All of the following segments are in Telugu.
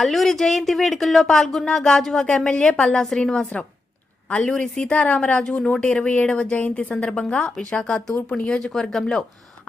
అల్లూరి జయంతి వేడుకల్లో పాల్గొన్న గాజువాక ఎమ్మెల్యే పల్లా శ్రీనివాసరావు. అల్లూరి సీతారామరాజు నూట ఇరవై ఏడవ జయంతి సందర్భంగా విశాఖ తూర్పు నియోజకవర్గంలో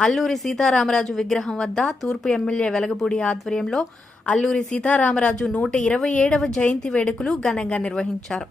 అల్లూరి సీతారామరాజు విగ్రహం వద్ద తూర్పు ఎమ్మెల్యే వెలగపూడి ఆధ్వర్యంలో అల్లూరి సీతారామరాజు నూట ఇరవై ఏడవ జయంతి వేడుకలు ఘనంగా నిర్వహించారు.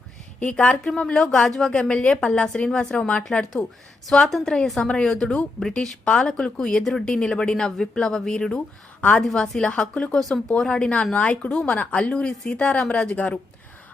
ఈ కార్యక్రమంలో గాజువాగ్ ఎమ్మెల్యే పల్లా శ్రీనివాసరావు మాట్లాడుతూ స్వాతంత్ర్య సమరయోధుడు బ్రిటిష్ పాలకులకు ఎదురొడ్డి నిలబడిన విప్లవ వీరుడు ఆదివాసీల హక్కుల కోసం పోరాడిన నాయకుడు మన అల్లూరి సీతారామరాజు గారు.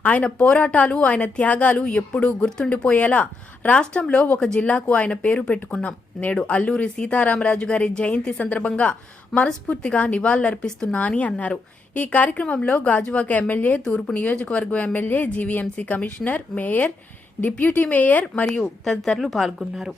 ఆయన పోరాటాలు ఆయన త్యాగాలు ఎప్పుడూ గుర్తుండిపోయేలా రాష్ట్రంలో ఒక జిల్లాకు ఆయన పేరు పెట్టుకున్నాం. నేడు అల్లూరి సీతారామరాజు గారి జయంతి సందర్భంగా మనస్ఫూర్తిగా నివాళులర్పిస్తున్నా అని అన్నారు. ఈ కార్యక్రమంలో గాజువాక ఎమ్మెల్యే తూర్పు నియోజకవర్గం MLA GVMC commissioner mayor deputy mayor మరియు తదితరులు పాల్గొన్నారు.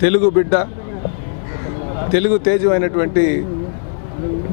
తెలుగు బిడ్డ తెలుగు తేజమైనటువంటి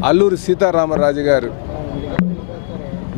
అల్లూరి సీతారామరాజు గారు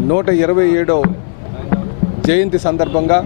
నూట ఇరవై ఏడో జయంతి సందర్భంగా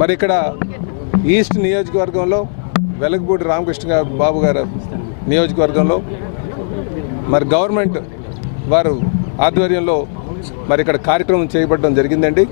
మరి ఇక్కడ ఈస్ట్ నియోజకవర్గంలో వెలగపూడి రామకృష్ణ గారు బాబు గారు నియోజకవర్గంలో మరి గవర్నమెంట్ వారు ఆధ్వర్యంలో మరి ఇక్కడ కార్యక్రమం చేయబడడం జరిగిందండి.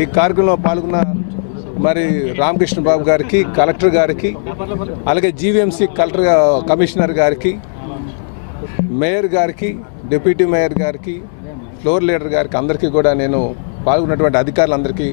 ఈ కార్యక్రమంలో పాల్గొన్న మరి రామకృష్ణ బాబు గారికి కలెక్టర్ గారికి అలాగే జీవీఎంసీ కలెక్టర్ కమిషనర్ గారికి మేయర్ గారికి డిప్యూటీ మేయర్ గారికి ఫ్లోర్ లీడర్ గారికి అందరికీ కూడా నేను పాల్గొన్నటువంటి అధికారులందరికీ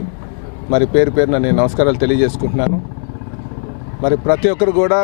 మరి పేరు పేరున నేను నమస్కారాలు తెలియజేసుకుంటున్నాను. మరి ప్రతి ఒక్కరు కూడా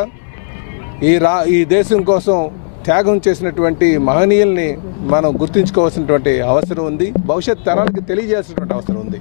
ఈ రా ఈ దేశం కోసం త్యాగం చేసినటువంటి మహనీయుల్ని మనం గుర్తుంచుకోవాల్సినటువంటి అవసరం ఉంది. భవిష్యత్ తరాలకి తెలియజేయాల్సినటువంటి అవసరం ఉంది.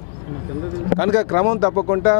కనుక క్రమం తప్పకుండా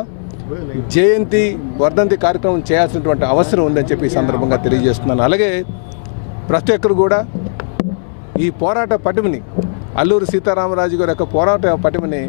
జయంతి వర్ధంతి కార్యక్రమం చేయాల్సినటువంటి అవసరం ఉందని చెప్పి ఈ సందర్భంగా తెలియజేస్తున్నాను. అలాగే ప్రతి ఒక్కరు కూడా ఈ పోరాట పటిమని అల్లూరి సీతారామరాజు గారి యొక్క పోరాట పటిమని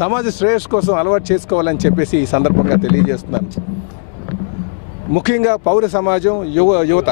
సమాజ శ్రేయస్ కోసం అలవాటు చేసుకోవాలని చెప్పేసి ఈ సందర్భంగా తెలియజేస్తున్నాను. ముఖ్యంగా పౌర సమాజం యువ యువత.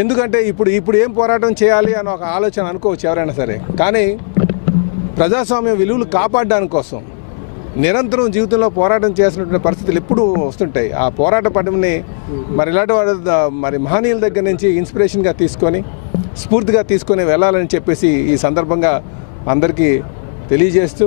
ఎందుకంటే ఇప్పుడు ఇప్పుడు ఏం పోరాటం చేయాలి అని ఒక ఆలోచన అనుకోవచ్చు ఎవరైనా సరే. కానీ ప్రజాస్వామ్య విలువలు కాపాడడానికి కోసం నిరంతరం జీవితంలో పోరాటం చేసినటువంటి పరిస్థితులు ఎప్పుడూ వస్తుంటాయి. ఆ పోరాట పటంని మరి ఇలాంటి వాడు మరి మహనీయుల దగ్గర నుంచి ఇన్స్పిరేషన్గా తీసుకొని స్ఫూర్తిగా తీసుకొని వెళ్ళాలని చెప్పేసి ఈ సందర్భంగా అందరికీ తెలియజేస్తూ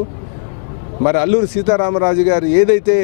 మరి అల్లూరి సీతారామరాజు గారు ఏదైతే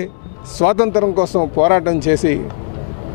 స్వాతంత్రం కోసం పోరాటం చేసి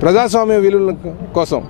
ప్రజాస్వామ్య విలువల కోసం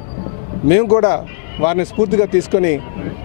మేము కూడా వారిని స్ఫూర్తిగా తీసుకొని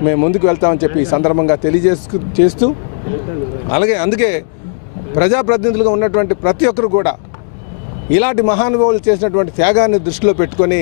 మేము ముందుకు వెళ్తామని చెప్పి ఈ సందర్భంగా తెలియజేసు చేస్తూ అలాగే అందుకే ప్రజాప్రతినిధులుగా ఉన్నటువంటి ప్రతి ఒక్కరు కూడా ఇలాంటి మహానుభావులు చేసినటువంటి త్యాగాన్ని దృష్టిలో పెట్టుకొని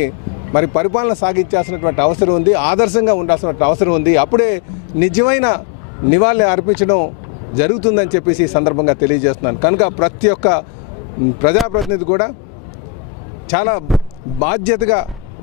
మరి పరిపాలన సాగించాల్సినటువంటి అవసరం ఉంది ఆదర్శంగా ఉండాల్సినటువంటి అవసరం ఉంది. అప్పుడే నిజమైన నివాళి అర్పించడం జరుగుతుందని చెప్పేసి ఈ సందర్భంగా తెలియజేస్తున్నాను. కనుక ప్రతి ఒక్క ప్రజాప్రతినిధి కూడా చాలా బాధ్యతగా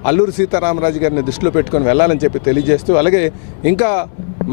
అల్లూరి సీతారామరాజు గారిని దృష్టిలో పెట్టుకొని వెళ్ళాలని చెప్పి తెలియజేస్తూ అలాగే ఇంకా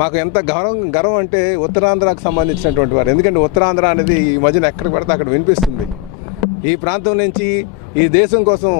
మాకు ఎంత గౌరవం గర్వం అంటే ఉత్తరాంధ్రకు సంబంధించినటువంటి వారు. ఎందుకంటే ఉత్తరాంధ్ర అనేది ఈ మధ్యన ఎక్కడ పడితే అక్కడ వినిపిస్తుంది. ఈ ప్రాంతం నుంచి ఈ దేశం కోసం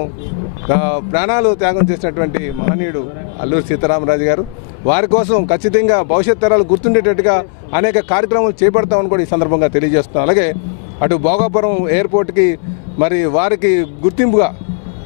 ప్రాణాలు త్యాగం చేసినటువంటి మహనీయుడు అల్లూరి సీతారామరాజు గారు. వారి కోసం ఖచ్చితంగా భవిష్యత్ తరాలు గుర్తుండేటట్టుగా అనేక కార్యక్రమాలు చేపడతామని కూడా ఈ సందర్భంగా తెలియజేస్తున్నాం. అలాగే అటు భోగాపురం ఎయిర్పోర్ట్కి మరి వారికి గుర్తింపుగా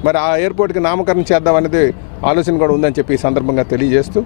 మరి ఆ ఎయిర్పోర్ట్కి నామకరణం చేద్దాం అనేది ఆలోచన కూడా ఉందని చెప్పి ఈ సందర్భంగా తెలియజేస్తూ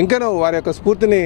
ఇంకనూ వారి యొక్క స్ఫూర్తిని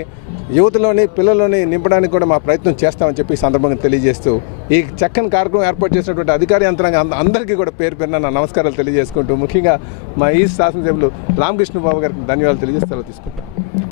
యువతలోని పిల్లల్లోని నింపడానికి కూడా మా ప్రయత్నం చేస్తామని చెప్పి ఈ సందర్భంగా తెలియజేస్తూ ఈ చక్కని కార్యక్రమం ఏర్పాటు చేసినటువంటి అధికారి యంత్రాంగం అందరికీ కూడా పేరు పేరున నా నమస్కారాలు తెలియజేసుకుంటూ ముఖ్యంగా మా ఈ శాసనసభ్యులు రామకృష్ణ బాబు గారికి ధన్యవాదాలు తెలియజేస్తూ సెలవు తీసుకుంటాం.